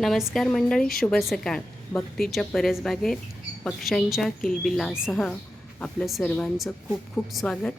नमस्कार मंडळी शुभ सकाळ. भक्तीच्या परसबागेत पक्ष्यांच्या किलबिलासह आपलं सर्वांचं खूप खूप स्वागत.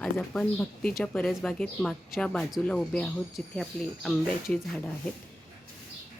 आज आपण भक्तीच्या परसबागेत मागच्या बाजूला उभे आहोत जिथे आपली आंब्याची झाडं आहेत.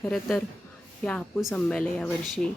खरं तर या हापूस आंब्याला यावर्षी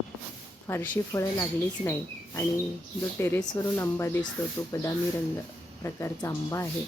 फारशी फळं लागलीच नाही आणि जो टेरेसवरून आंबा दिसतो तो बदामी रंग प्रकारचा आंबा आहे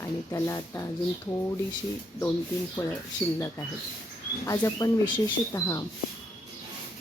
आणि त्याला आता अजून थोडीशी दोन तीन फळं शिल्लक आहेत. आज आपण विशेषत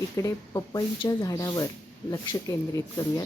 इकडे पपईच्या झाडावर लक्ष केंद्रित करूयात.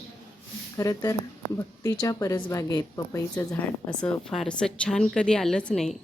खरं तर भक्तीच्या परसबागेत पपईचं झाड असं फारसं छान कधी आलंच नाही.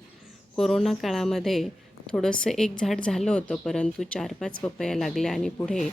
कोरोना काळामध्ये थोडंसं एक झाड झालं होतं परंतु चार पाच पपया लागल्या आणि पुढे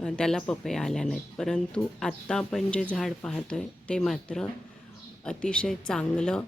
त्याला पपया आल्या नाहीत. परंतु आत्ता आपण जे झाड पाहतो आहे ते मात्र अतिशय चांगलं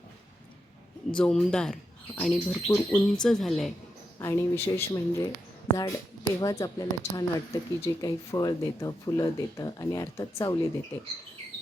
जोमदार आणि भरपूर उंच झालं आहे आणि विशेष म्हणजे झाड तेव्हाच आपल्याला छान वाटतं की जे काही फळ देतं फुलं देतं आणि अर्थात चावली देते.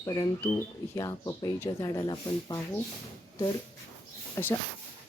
परंतु ह्या पपईच्या झाडाला आपण पाहू तर अशा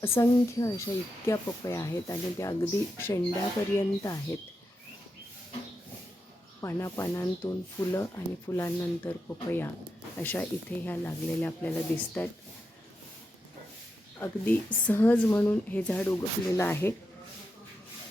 असंख्य अशा इतक्या पपया आहेत आणि त्या अगदी शेंड्यापर्यंत आहेत. पानापानांतून फुलं आणि फुलांनंतर पपया अशा इथे ह्या लागलेल्या आपल्याला दिसत आहेत अगदी सहज म्हणून हे झाड उगवलेलं आहे.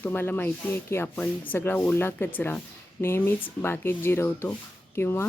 तुम्हाला माहिती आहे की आपण सगळा ओला कचरा नेहमीच बागेत जिरवतो किंवा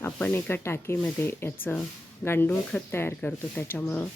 आपण एका टाकीमध्ये याचं गांडूळ खत तयार करतो. त्याच्यामुळं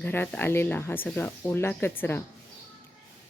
घरात आलेला हा सगळा ओला कचरा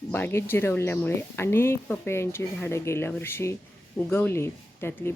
बागेत जिरवल्यामुळे अनेक पपयांची झाडं गेल्या वर्षी उगवली. त्यातली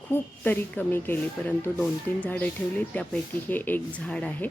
खूप तरी कमी केली परंतु दोन तीन झाडं ठेवली. त्यापैकी हे एक झाड आहे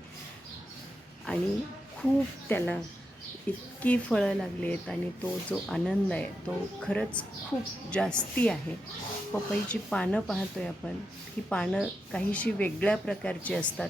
आणि खूप त्याला इतकी फळं लागली आहेत आणि तो जो आनंद आहे तो खरंच खूप जास्ती आहे. पपईची पानं पाहतो आहे आपण. ही पानं काहीशी वेगळ्या प्रकारची असतात.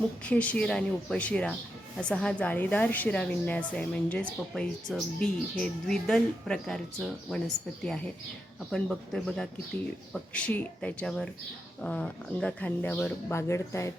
मुख्य शिर आणि उपशिरा असा हा जाळीदार शिरा विन्यास आहे. म्हणजेच पपईचं बी हे द्विदल प्रकारचं वनस्पती आहे. आपण बघतोय बघा किती पक्षी त्याच्यावर अंगाखांद्यावर बागडत आहेत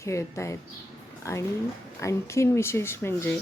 खेळत आहेत आणि आणखीन विशेष म्हणजे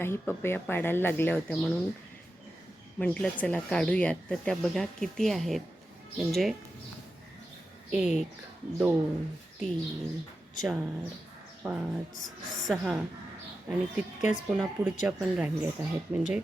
काही पपया पाडायला लागल्या होत्या म्हणून म्हटलं चला काढूयात. तर त्या बघा किती आहेत. म्हणजे एक दोन तीन चार पाच सहा आणि तितक्याच पुन्हा पुढच्या पण रांगेत आहेत. म्हणजे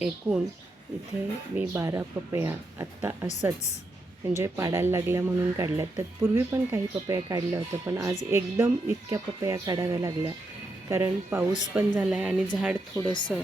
एकूण इथे मी बारा पपया आत्ता असंच म्हणजे पाडायला लागल्या म्हणून काढल्या तर पूर्वी पण काही पपया काढल्या होत्या पण आज एकदम इतक्या पपया काढाव्या लागल्या. कारण पाऊस पण झाला आहे आणि झाड थोडंसं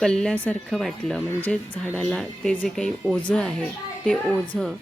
कल्ल्यासारखं वाटलं. म्हणजे झाडाला ते जे काही ओझं आहे ते ओझं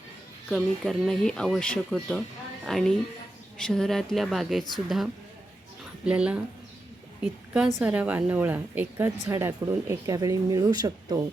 कमी करणंही आवश्यक होतं. आणि शहरातल्या बागेतसुद्धा आपल्याला इतका सारा वानवळा एकाच झाडाकडून एकावेळी मिळू शकतो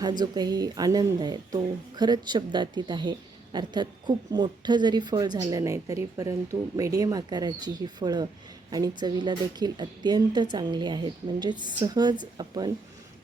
हा जो काही आनंद आहे तो खरंच शब्दातीत आहे. अर्थात खूप मोठं जरी फळ झालं नाही तरी परंतु मीडियम आकाराची ही फळं आणि चवीला देखील अत्यंत चांगली आहेत. म्हणजे सहज आपण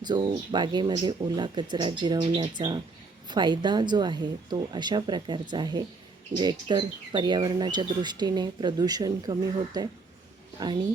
जो बागेमध्ये ओला कचरा जिरवण्याचा फायदा जो आहे तो अशा प्रकारचा आहे जे एकतर पर्यावरणाच्या दृष्टीने प्रदूषण कमी होतं आहे आणि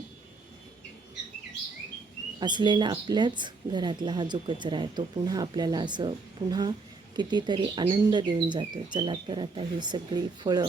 असलेला आपल्याच घरातला हा जो कचरा आहे तो पुन्हा आपल्याला असं पुन्हा कितीतरी आनंद देऊन जातो चला तर आता ही सगळी फळं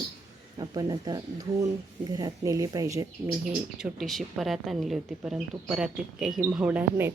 आपण आता धुवून घरात नेली पाहिजेत. मी ही छोटीशी परात आणली होती परंतु परातीत काही मावणार नाहीत.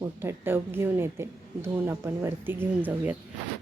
मोठा टब घेऊन येते. धुवून आपण वरती घेऊन जाऊयात.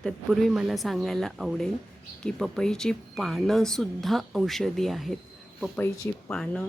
तत्पूर्वी मला सांगायला आवडेल की पपईची पानंसुद्धा औषधी आहेत. पपईची पानं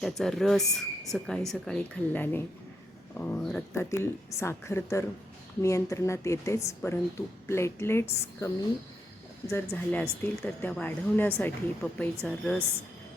त्याचा रस सकाळी सकाळी खाल्ल्याने रक्तातील साखर तर नियंत्रणात येतेच परंतु प्लेटलेट्स कमी जर झाल्या असतील तर त्या वाढवण्यासाठी पपईचा रस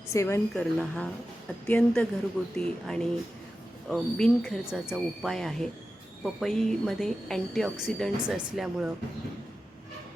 सेवन करणं हा अत्यंत घरगुती आणि बिनखर्चाचा उपाय आहे. पपईमध्ये अँटीऑक्सिडंट्स असल्यामुळं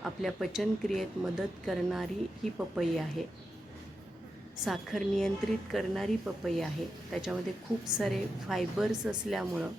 आपल्या पचनक्रियेत मदत करणारी ही पपई आहे. साखर नियंत्रित करणारी पपई आहे. त्याच्यामध्ये खूप सारे फायबर्स असल्यामुळं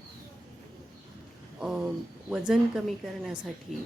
वजन कमी करण्यासाठी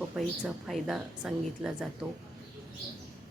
पपईचा फायदा सांगितला जातो.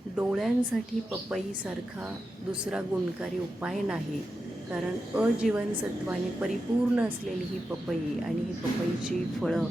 डोळ्यांसाठी पपईसारखा दुसरा गुणकारी उपाय नाही कारण अजीवनसत्वाने परिपूर्ण असलेली ही पपई आणि ही पपईची फळं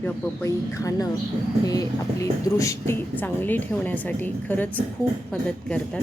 किंवा पपई खाणं हे आपली दृष्टी चांगली ठेवण्यासाठी खरंच खूप मदत करतात.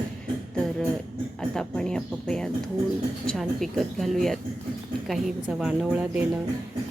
तर आता आपण या पपया धुवून छान पिकत घालूयात. काहींचा वानवळा देणं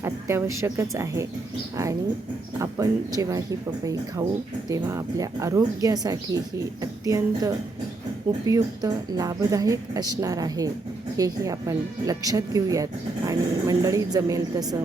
अत्यावश्यकच आहे. आणि आपण जेव्हा ही पपई खाऊ तेव्हा आपल्या आरोग्यासाठी ही अत्यंत उपयुक्त लाभदायक असणार आहे हेही आपण लक्षात घेऊयात. आणि मंडळी जमेल तसं.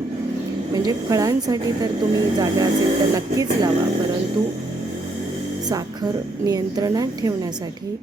म्हणजे फळांसाठी तर तुम्ही जागा असेल तर नक्कीच लावा परंतु साखर नियंत्रणात ठेवण्यासाठी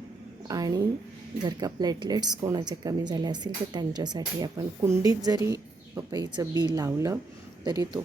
आणि जर का प्लेटलेट्स कोणाचे कमी झाले असतील तर त्यांच्यासाठी आपण कुंडीत जरी पपईचं बी लावलं तरी तो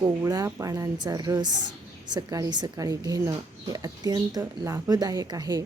कोवळा पानांचा रस सकाळी सकाळी घेणं हे अत्यंत लाभदायक आहे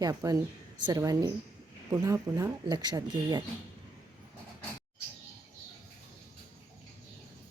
हे आपण सर्वांनी पुन्हा पुन्हा लक्षात घेऊयात.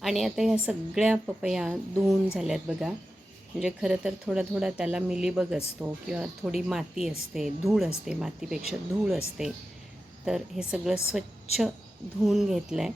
आणि आता या सगळ्या पपया धुवून झाल्यात बघा. म्हणजे खरं तर थोडा थोडा त्याला मिलीबग असतो किंवा थोडी माती असते धूळ असते मातीपेक्षा धूळ असते. तर हे सगळं स्वच्छ धुवून घेतलं आहे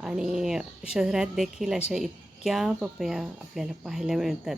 आणि शहरात देखील अशा इतक्या पपया आपल्याला पाहायला मिळतात.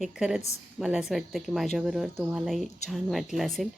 हे खरंच मला असं वाटतं की माझ्याबरोबर तुम्हालाही छान वाटलं असेल.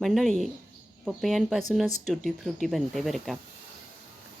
मंडळी पपयांपासूनच टुटी फ्रुटी बनते बरं का.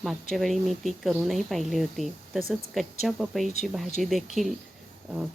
मागच्या वेळी मी ती करूनही पाहिली होती. तसंच कच्च्या पपईची भाजी देखील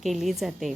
केली जाते.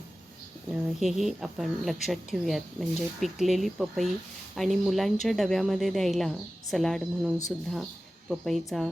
हेही आपण लक्षात ठेवूयात. म्हणजे पिकलेली पपई आणि मुलांच्या डब्यामध्ये द्यायला सलाड म्हणूनसुद्धा पपईचा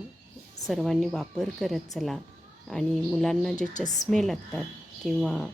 सर्वांनी वापर करत चला. आणि मुलांना जे चष्मे लागतात किंवा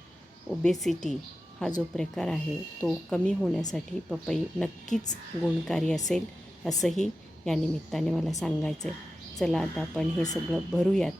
ओबेसिटी हा जो प्रकार आहे तो कमी होण्यासाठी पपई नक्कीच गुणकारी असेल असंही या निमित्ताने मला सांगायचं आहे चला आता आपण हे सगळं भरूयात.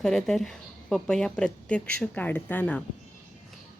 खरं तर पपया प्रत्यक्ष काढताना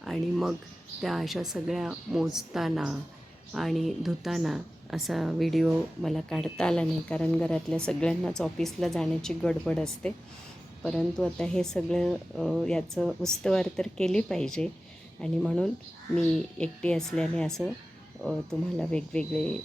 आणि मग त्या अशा सगळ्या मोजताना आणि धुताना असा व्हिडिओ मला काढता आला नाही. कारण घरातल्या सगळ्यांनाच ऑफिसला जाण्याची गडबड असते. परंतु आता हे सगळं याचं उस्तवार तर केली पाहिजे. आणि म्हणून मी एकटी असल्याने असं तुम्हाला वेगवेगळे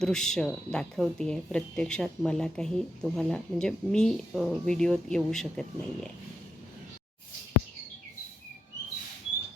दृश्य दाखवते आहे प्रत्यक्षात मला काही तुम्हाला म्हणजे मी व्हिडिओत येऊ शकत नाही आहे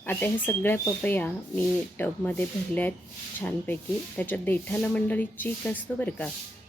आता हे सगळ्या पपया मी टबमध्ये भरल्या आहेत छानपैकी. त्याच्यात देठाला मंडळी चीक असतो बरं का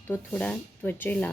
तो थोडा त्वचेला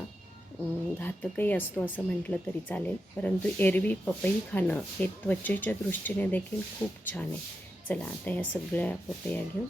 घातकही असतो असं म्हटलं तरी चालेल. परंतु एरवी पपई खाणं हे त्वचेच्या दृष्टीने देखील खूप छान आहे. चला आता या सगळ्या पपया घेऊन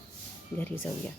घरी जाऊया.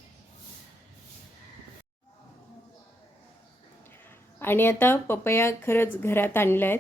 आणि आता पपया खरंच घरात आणल्या आहेत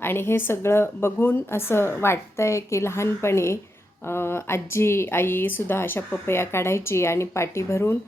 आणि हे सगळं बघून असं वाटतं आहे की लहानपणी आजी आईसुद्धा अशा पपया काढायची आणि पाटी भरून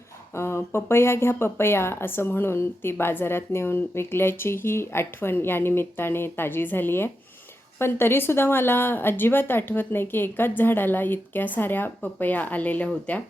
पपया घ्या पपया असं म्हणून ती बाजारात नेऊन विकल्याची ही आठवण या निमित्ताने ताजी झाली आहे. पण तरीसुद्धा मला अजिबात आठवत नाही की एकाच झाडाला इतक्या साऱ्या पपया आलेल्या होत्या.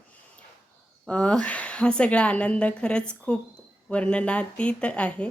हा सगळा आनंद खरंच खूप वर्णनातीत आहे.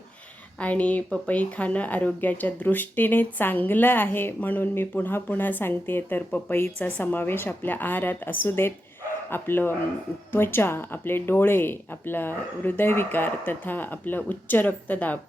आणि पपई खाणं आरोग्याच्या दृष्टीने चांगलं आहे म्हणून मी पुन्हा पुन्हा सांगते तर पपईचा समावेश आपल्या आहारात असू देत. आपलं त्वचा आपले डोळे आपला हृदयविकार तथा आपलं उच्च रक्तदाब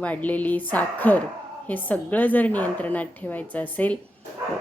वाढलेली साखर हे सगळं जर नियंत्रणात ठेवायचं असेल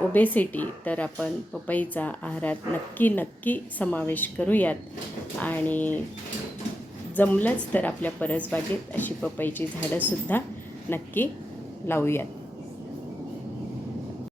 ओबेसिटी तर आपण पपईचा आहारात नक्की नक्की समावेश करूयात. आणि जमलंच तर आपल्या परसबागेत अशी पपईची झाडंसुद्धा नक्की लावूयात.